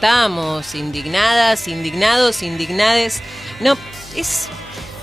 estamos, indignadas, indignados, indignades. No, es,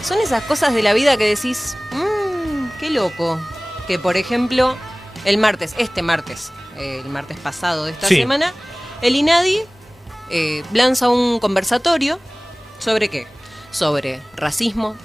son esas cosas de la vida que decís, mmm, qué loco. Que por ejemplo, el martes, este martes, eh, el martes pasado de esta semana, el INADI eh, lanza un conversatorio sobre qué? Sobre racismo,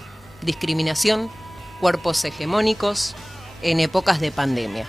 discriminación, cuerpos hegemónicos en épocas de pandemia.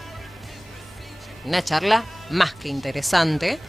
Una charla más que interesante,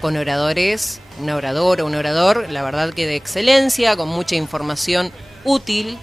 con oradores, un orador o un orador, la verdad que de excelencia, con mucha información útil.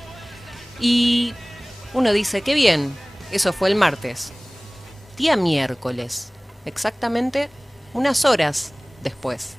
Y uno dice, qué bien, eso fue el martes. Día miércoles, exactamente unas horas después.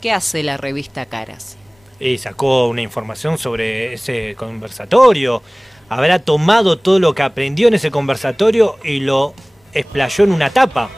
¿Qué hace la revista Caras? Y sacó una información sobre ese conversatorio. Habrá tomado todo lo que aprendió en ese conversatorio y lo explayó en una tapa.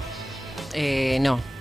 Eh, no.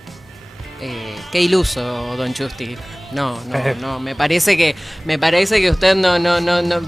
Eh, qué iluso, don Chusti. No, no, no. Me parece que, me parece que usted no, no, no, no.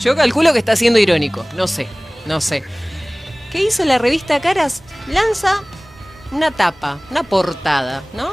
Yo calculo que está siendo irónico. No sé, no sé. ¿Qué hizo la revista Caras? Lanza una tapa, una portada, ¿no?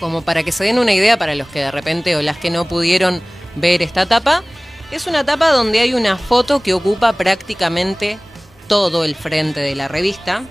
Como para que se den una idea para los que de repente o las que no pudieron ver esta tapa. Es una tapa donde hay una foto que ocupa prácticamente todo el frente de la revista.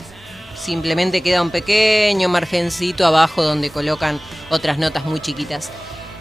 Simplemente queda un pequeño margencito abajo donde colocan otras notas muy chiquitas.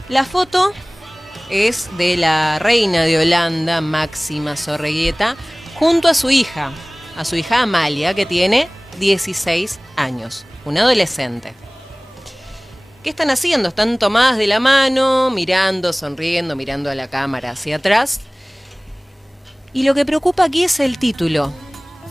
La foto es de la reina de Holanda, Máxima Sorreguieta, junto a su hija, a su hija Amalia, que tiene 16 años, una adolescente. ¿Qué están haciendo? Están tomadas de la mano, mirando, sonriendo, mirando a la cámara hacia atrás. Y lo que preocupa aquí es el título.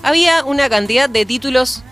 Había una cantidad de títulos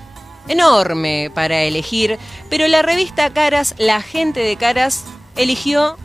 enorme para elegir, pero la revista Caras, la gente de Caras, eligió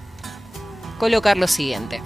colocar lo siguiente.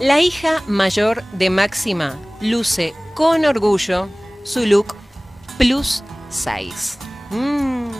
La hija mayor de Máxima luce con orgullo su look plus size. Mm.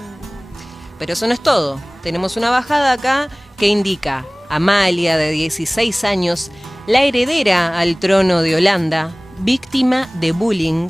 Pero eso no es todo. Tenemos una bajada acá que indica Amalia, de 16 años, la heredera al trono de Holanda, víctima de bullying,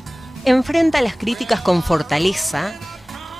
enfrenta las críticas con fortaleza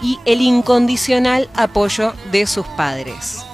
y el incondicional apoyo de sus padres.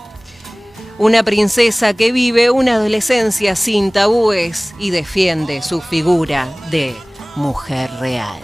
Una princesa que vive una adolescencia sin tabúes y defiende su figura de mujer real.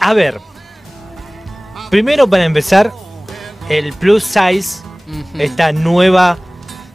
A ver, primero para empezar, el plus size, esta nueva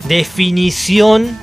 definición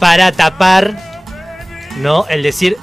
para tapar, ¿no? El decir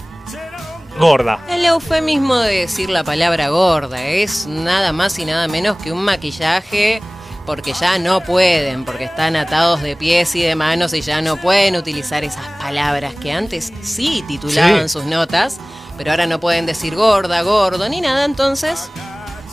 gorda. El eufemismo de decir la palabra gorda es nada más y nada menos que un maquillaje porque ya no pueden, porque están atados de pies y de manos y ya no pueden utilizar esas palabras que antes sí titulaban sus notas pero ahora no pueden decir gorda, gordo, ni nada, entonces,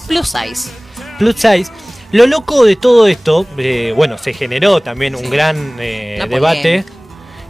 plus size. Plus size. Lo loco de todo esto, eh, bueno, se generó también un gran eh, debate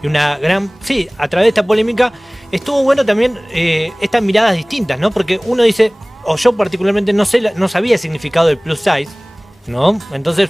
y una gran, sí, a través de esta polémica estuvo bueno también eh, estas miradas distintas, ¿no? Porque uno dice, o yo particularmente no sé, no sabía el significado del plus size, ¿no? Entonces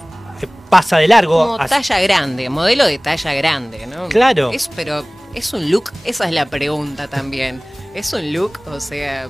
pasa de largo. Como talla grande, modelo de talla grande, ¿no? Claro. Es, pero es un look, esa es la pregunta también. ¿Es un look, o sea,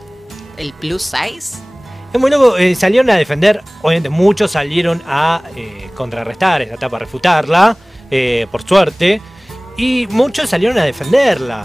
el plus size? Es muy loco, eh, salieron a defender, obviamente muchos salieron a eh, contrarrestar esa etapa, a refutarla, eh, por suerte, y muchos salieron a defenderla,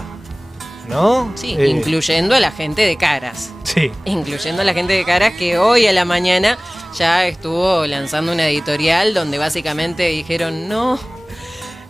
¿no? Sí, incluyendo a la gente de caras. Sí. Incluyendo a la gente de caras que hoy a la mañana ya estuvo lanzando una editorial donde básicamente dijeron, no,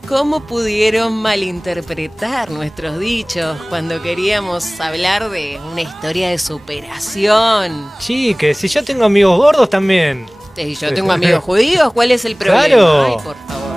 ¿Cómo pudieron malinterpretar nuestros dichos cuando queríamos hablar de una historia de superación? Sí, que si yo tengo amigos gordos también. Si yo tengo amigos judíos, ¿cuál es el problema? Claro. Ay, por favor.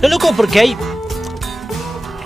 Lo loco porque hay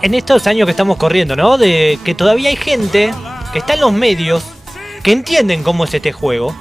en estos años que estamos corriendo, ¿no? De que todavía hay gente que está en los medios que entienden cómo es este juego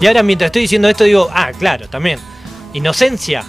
y ahora mientras estoy diciendo esto digo, ah, claro, también. Inocencia.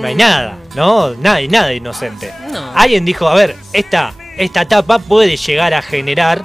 No hay nada, ¿no? Nada nada inocente. Alguien dijo, a ver, esta, esta etapa puede llegar a generar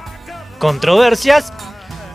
controversias.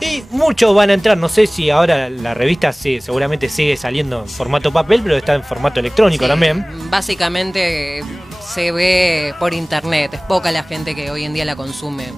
Y muchos van a entrar, no sé si ahora la revista sí, seguramente sigue saliendo en formato papel, pero está en formato electrónico también. Básicamente se ve por internet, es poca la gente que hoy en día la consume.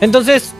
Entonces,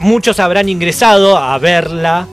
muchos habrán ingresado a verla,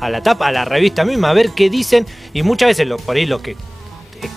a la tapa, a la revista misma, a ver qué dicen, y muchas veces por ahí los que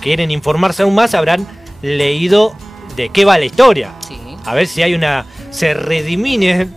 quieren informarse aún más habrán leído de qué va la historia. A ver si hay una. se redimine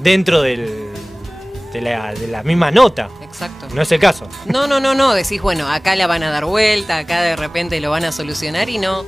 dentro del, de, la, misma nota. Exacto. No es el caso. No, no, no, no. Decís, bueno, acá la van a dar vuelta, acá de repente lo van a solucionar y no,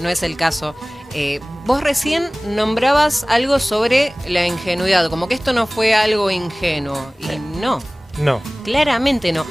no es el caso. Eh, vos recién nombrabas algo sobre la ingenuidad, como que esto no fue algo ingenuo. Y no. No. Claramente no.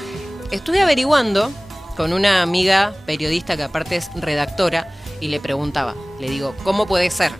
Estuve averiguando con una amiga periodista que aparte es redactora y le preguntaba, le digo, ¿cómo puede ser?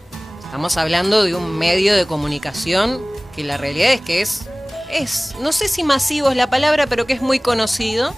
Estamos hablando de un medio de comunicación que la realidad es que es, es, no sé si masivo es la palabra, pero que es muy conocido.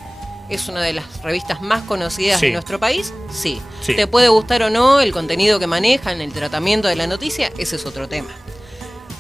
Es una de las revistas más conocidas de nuestro país. Sí. sí. Te puede gustar o no el contenido que manejan, el tratamiento de la noticia, ese es otro tema.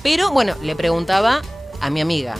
Pero bueno, le preguntaba a mi amiga,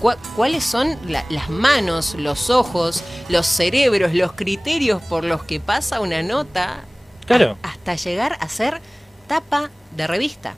cuáles son las manos, los ojos, los cerebros, los criterios por los que pasa una nota claro. hasta llegar a ser tapa de revista.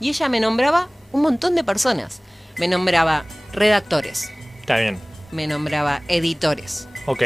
Y ella me nombraba un montón de personas. Me nombraba redactores. Está bien. Me nombraba editores. Ok.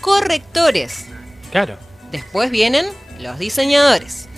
Correctores. Claro. Después vienen los diseñadores.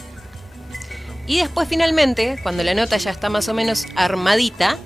Y después finalmente, cuando la nota ya está más o menos armadita,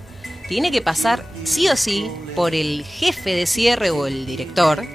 tiene que pasar sí o sí por el jefe de cierre o el director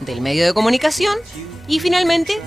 del medio de comunicación y finalmente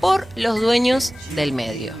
por los dueños del medio.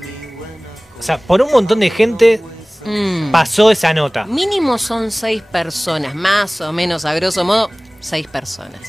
O sea, por un montón de gente mm. pasó esa nota. Mínimo son seis personas, más o menos a grosso modo, seis personas.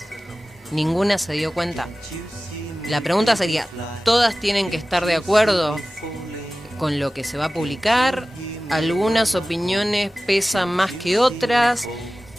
Ninguna se dio cuenta. La pregunta sería, ¿todas tienen que estar de acuerdo con lo que se va a publicar? Algunas opiniones pesan más que otras.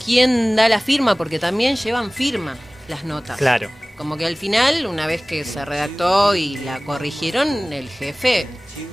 ¿Quién da la firma? Porque también llevan firma las notas. Claro. Como que al final, una vez que se redactó y la corrigieron, el jefe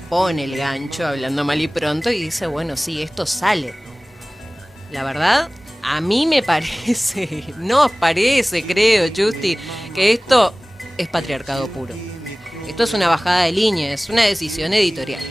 pone el gancho hablando mal y pronto y dice, bueno, sí, esto sale. La verdad, a mí me parece, no parece, creo, Justi, que esto es patriarcado puro. Esto es una bajada de línea, es una decisión editorial.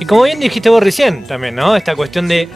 Y como bien dijiste vos recién también, ¿no? Esta cuestión de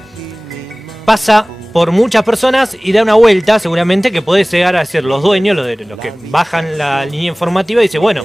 pasa por muchas personas y da una vuelta, seguramente, que puede llegar a ser los dueños, los, de, los que bajan la línea informativa y dice, bueno,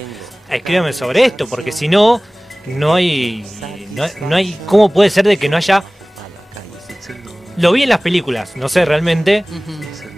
escríbame sobre esto, porque si no, no hay, no, hay, ¿cómo puede ser de que no haya... Lo vi en las películas, no sé realmente,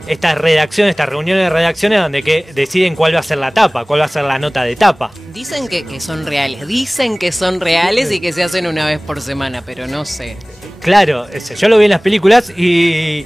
estas redacciones, estas reuniones de redacciones donde que deciden cuál va a ser la tapa, cuál va a ser la nota de tapa. Dicen que, son reales, dicen que son reales y que se hacen una vez por semana, pero no sé. Claro, yo lo vi en las películas y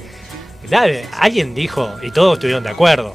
claro, alguien dijo y todos estuvieron de acuerdo.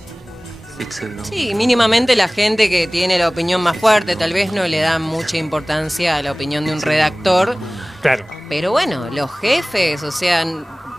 Sí, mínimamente la gente que tiene la opinión más fuerte tal vez no le da mucha importancia a la opinión de un redactor. Claro. Pero bueno, los jefes, o sea,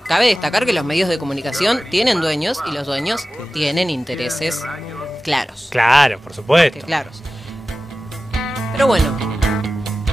Cabe destacar que los medios de comunicación tienen dueños y los dueños tienen intereses claros. Claro, por supuesto. Claros. Pero bueno,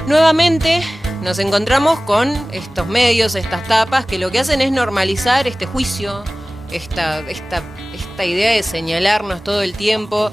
nuevamente nos encontramos con estos medios, estas tapas, que lo que hacen es normalizar este juicio, esta, esta, esta idea de señalarnos todo el tiempo,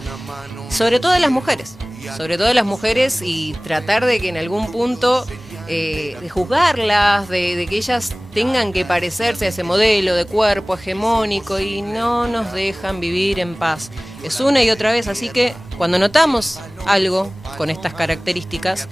sobre todo las mujeres, sobre todo las mujeres y tratar de que en algún punto eh, de juzgarlas, de, que ellas tengan que parecerse a ese modelo de cuerpo hegemónico y no nos dejan vivir en paz. Es una y otra vez, así que cuando notamos algo con estas características,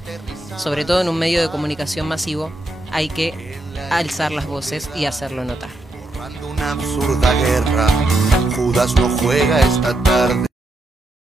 sobre todo en un medio de comunicación masivo, hay que alzar las voces y hacerlo notar.